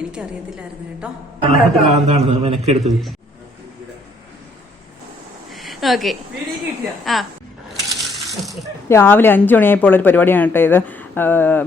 എനിക്കറിയത്തില്ലായിരുന്നു കേട്ടോ. ഓക്കെ. ആ. രാവിലെ അഞ്ച് മണിയായപ്പോൾ ഒരു പരിപാടിയാണ് കേട്ടോ ഇത്.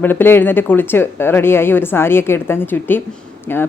വെളുപ്പിലെ എഴുന്നേറ്റ് കുളിച്ച് റെഡിയായി ഒരു സാരിയൊക്കെ എടുത്തങ്ങ് ചുറ്റി.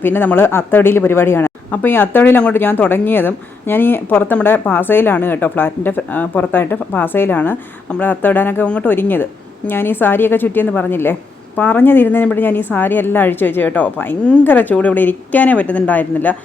പിന്നെ നമ്മൾ അത്തടിയിൽ പരിപാടിയാണ്. അപ്പോൾ ഈ അത്തടിയിൽ അങ്ങോട്ട് ഞാൻ തുടങ്ങിയതും ഞാൻ ഈ പുറത്ത് നമ്മുടെ പാസയിലാണ് കേട്ടോ ഫ്ലാറ്റിന്റെ പുറത്തായിട്ട് പാസയിലാണ് നമ്മൾ അത്തടാനൊക്കെ അങ്ങോട്ട് ഒരുങ്ങിയത്. ഞാൻ ഈ സാരിയൊക്കെ ചുറ്റിയെന്ന് പറഞ്ഞില്ലേ? പറഞ്ഞു തരുന്നതിന് വേണ്ടി ഞാൻ ഈ സാരി എല്ലാം അഴിച്ചു വെച്ചു കേട്ടോ. ഭയങ്കര ചൂട് ഇവിടെ ഇരിക്കാനേ പറ്റുന്നുണ്ടായിരുന്നില്ല.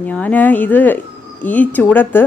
ഞാൻ ഇത് ഈ ചൂടത്ത്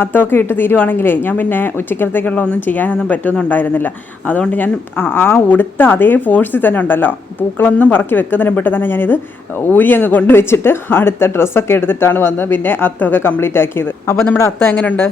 അത്തമൊക്കെ ഇട്ട് തീരുവാണെങ്കിലേ ഞാൻ പിന്നെ ഉച്ചക്കലത്തേക്കുള്ള ഒന്നും ചെയ്യാനൊന്നും പറ്റുന്നുണ്ടായിരുന്നില്ല. അതുകൊണ്ട് ഞാൻ ആ- ആ ഉടുത്ത അതേ ഫോഴ്സിൽ തന്നെ ഉണ്ടല്ലോ. പൂക്കളൊന്നും പറക്കി വെക്കുന്നതിന് മുമ്പ് തന്നെ ഞാനിത് ഊരി അങ്ങ് കൊണ്ടുവച്ചിട്ട് അടുത്ത ഡ്രസ്സൊക്കെ എടുത്തിട്ടാണ് വന്ന് പിന്നെ അത്തമൊക്കെ കംപ്ലീറ്റ് ആക്കിയത്. അപ്പോൾ നമ്മുടെ അത്തം എങ്ങനെയുണ്ട്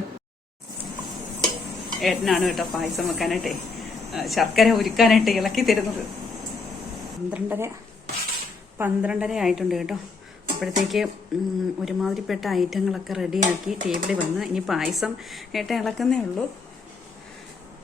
ഏട്ടനാണ് കേട്ടോ പായസം വെക്കാനായിട്ടേ ശർക്കര ഉരുക്കാനായിട്ട് ഇളക്കി തരുന്നത്. പന്ത്രണ്ടര പന്ത്രണ്ടര ആയിട്ടുണ്ട് കേട്ടോ. അപ്പോഴത്തേക്ക് ഒരുമാതിരിപ്പെട്ട ഐറ്റങ്ങളൊക്കെ റെഡിയാക്കി ടേബിളിൽ വന്ന് ഇനി പായസം ഏട്ട ഇളക്കുന്നേ ഉള്ളൂ.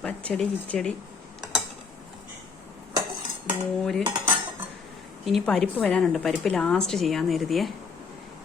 പച്ചടി കിച്ചടി മോര്. ഇനി പരിപ്പ് വരാനുണ്ട്. പരിപ്പ് ലാസ്റ്റ് ചെയ്യാമെന്ന് കരുതിയേ.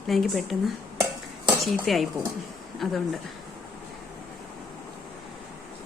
അല്ലെങ്കിൽ പെട്ടെന്ന് ചീത്തയായി പോവും. അതുകൊണ്ട്.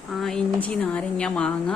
ആ ഇഞ്ചി നാരങ്ങ മാങ്ങ.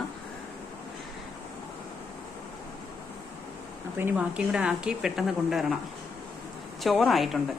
അപ്പോൾ ഇനി ബാക്കിയും കൂടെ ആക്കി പെട്ടെന്ന് കൊണ്ടുവരണം. ചോറായിട്ടുണ്ട്.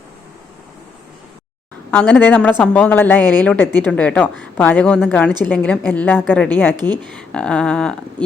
അങ്ങനെ ദേ നമ്മുടെ സംഭവങ്ങളെല്ലാം ഇലയിലോട്ട് എത്തിയിട്ടുണ്ട് കേട്ടോ. പാചകമൊന്നും കാണിച്ചില്ലെങ്കിലും എല്ലാം ഒക്കെ റെഡിയാക്കി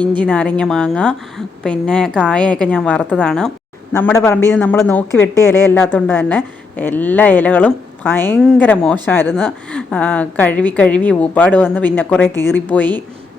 ഇഞ്ചി നാരങ്ങ മാങ്ങ പിന്നെ കായയൊക്കെ ഞാൻ വറുത്തതാണ്. നമ്മുടെ പറമ്പിൽ നിന്ന് നമ്മൾ നോക്കി വെട്ടിയ ഇലയല്ലാത്തതുകൊണ്ട് തന്നെ എല്ലാ ഇലകളും ഭയങ്കര മോശമായിരുന്നു. കഴുകി കഴുകി ഊപ്പാട് വന്ന് പിന്നെ കുറേ കീറിപ്പോയി.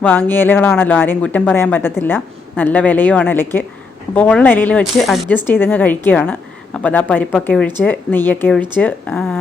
വാങ്ങിയ ഇലകളാണല്ലോ ആരെയും കുറ്റം പറയാൻ പറ്റത്തില്ല. നല്ല വിലയുമാണ് ഇലയ്ക്ക്. അപ്പോൾ ഇലയിൽ വെച്ച് അഡ്ജസ്റ്റ് ചെയ്തങ്ങ് കഴിക്കുകയാണ്. അപ്പോൾ അതാ പരിപ്പൊക്കെ ഒഴിച്ച് നെയ്യൊക്കെ ഒഴിച്ച്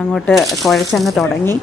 അങ്ങോട്ട് കുഴച്ചങ്ങ് തുടങ്ങി.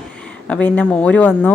പിന്നെ മോര് വന്നു.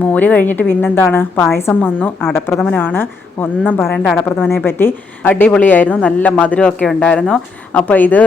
മോര് കഴിഞ്ഞിട്ട് പിന്നെന്താണ്? പായസം വന്നു. അടപ്രഥമനാണ്. ഒന്നും പറയേണ്ട അടപ്രഥമനെ പറ്റി. അടിപൊളിയായിരുന്നു. നല്ല മധുരമൊക്കെ ഉണ്ടായിരുന്നു. അപ്പോൾ ഇത്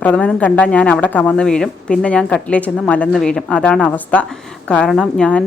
പ്രഥമനും കണ്ടാൽ ഞാൻ അവിടെ കമന്ന് വീഴും. പിന്നെ ഞാൻ കട്ടിലേ ചെന്ന് മലന്ന് വീഴും. അതാണ് അവസ്ഥ. കാരണം ഞാൻ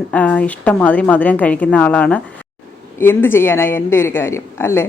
ഇഷ്ടം മാതിരി മധുരം കഴിക്കുന്ന ആളാണ്. എന്ത് ചെയ്യാനായി എന്റെ ഒരു കാര്യം? അല്ലേ?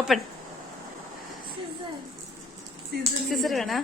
ഓപ്പൺ സിസർ വേണ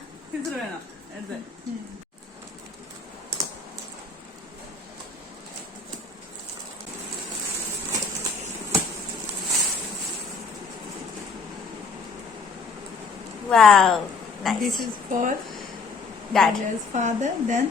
Wow, nice. This is for Dad. Raja's father. Then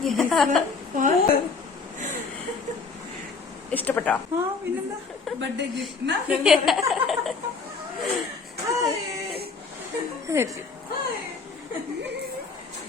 this one for ഇഷ്ടപ്പെട്ടോ birthday gift. Na?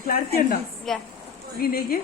Clarity ഉണ്ടോ? ഇതിലേക്ക്.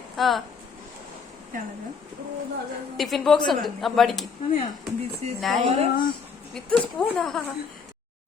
ടിഫിൻ ബോക്സ് ഉണ്ട്. അമ്പാടിക്ക്. വിത്ത് സ്പൂണാ.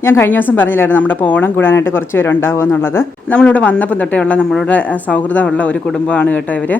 ഞാൻ കഴിഞ്ഞ ദിവസം പറഞ്ഞില്ലായിരുന്നു നമ്മുടെ ഇപ്പോൾ ഓണം കൂടാനായിട്ട് കുറച്ച് പേരുണ്ടാവും എന്നുള്ളത്. നമ്മളിവിടെ വന്നപ്പം തൊട്ടേയുള്ള നമ്മളുടെ സൗഹൃദമുള്ള ഒരു കുടുംബമാണ് കേട്ടോ ഇവർ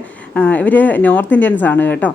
ഇവർ നോർത്ത് ഇന്ത്യൻസ് ആണ് കേട്ടോ.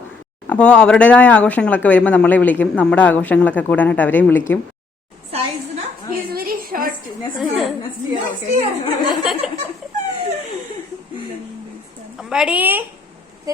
അപ്പോൾ അവരുടേതായ ആഘോഷങ്ങളൊക്കെ വരുമ്പോൾ നമ്മളെ വിളിക്കും. നമ്മുടെ ആഘോഷങ്ങളൊക്കെ കൂടാനായിട്ട് അവരെയും വിളിക്കും. Next year. Next year. Next okay. year. Ambadi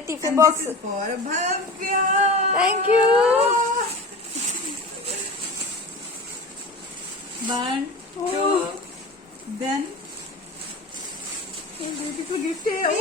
tiffin box for Bhavya thank you One, two, oh. then. Beautiful gift. Oh,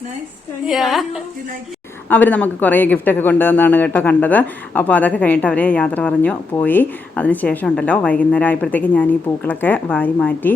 nice. Thank yeah. you. Do you like it? അവർ നമുക്ക് കുറേ ഗിഫ്റ്റൊക്കെ കൊണ്ടുവന്നാണ് കേട്ടോ കണ്ടത്. അപ്പോൾ അതൊക്കെ കഴിഞ്ഞിട്ട് അവരെ യാത്ര പറഞ്ഞു പോയി. അതിന് ശേഷം ഉണ്ടല്ലോ വൈകുന്നേരം ആയപ്പോഴത്തേക്ക് ഞാൻ ഈ പൂക്കളൊക്കെ വാരി മാറ്റി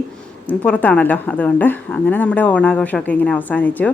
പുറത്താണല്ലോ. അതുകൊണ്ട് അങ്ങനെ നമ്മുടെ ഓണാഘോഷമൊക്കെ ഇങ്ങനെ അവസാനിച്ചു.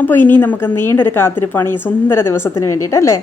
അപ്പോൾ ഇനി നമുക്ക് നീണ്ടൊരു കാത്തിരിപ്പാണ് ഈ സുന്ദര ദിവസത്തിന് വേണ്ടിയിട്ടല്ലേ?